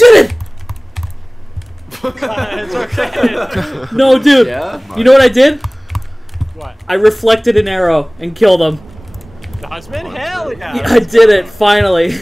did it! it's okay. No, dude. Yeah? You know what I did? what? I reflected an arrow and killed him. Dodgeman? Hell yeah! I did it finally.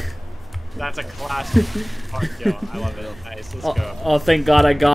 That's a classic park kill. I love it. Nice. Let's Oh, go. oh, thank God I got.